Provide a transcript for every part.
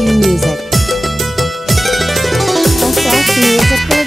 Music. Musical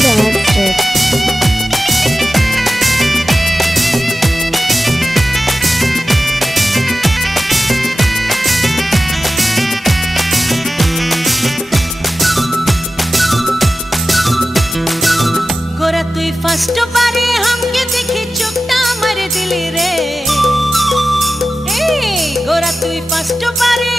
first of all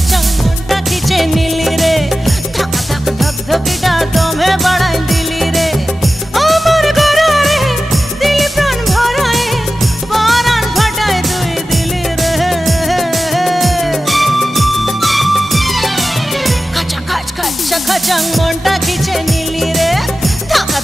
चंगुंटा खींचे नीली रे धक धक धक धक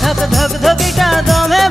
धक धक धकिटा तुम्हें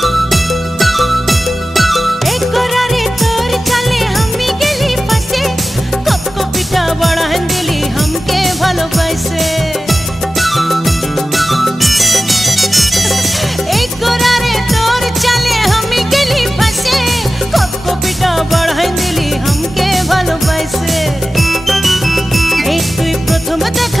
झुमते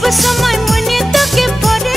সব সময় মনে তোকে পড়ে।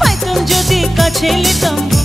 পাইতাম যদি কাছে নিতাম।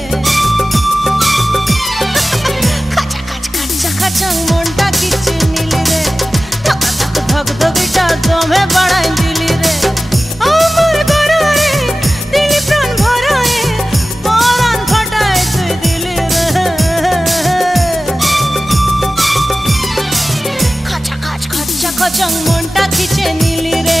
খচং মনটা খিচে নিলি রে।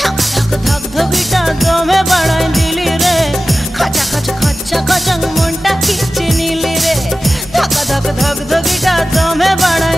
ধক ধক ধক ধকিটা দমে বাড়াই দিলি রে। খচা, খচ, খচা, খচং মনটা খিচে নিলি রে। ধক ধক ধক ধকিটা দমে বাড়াই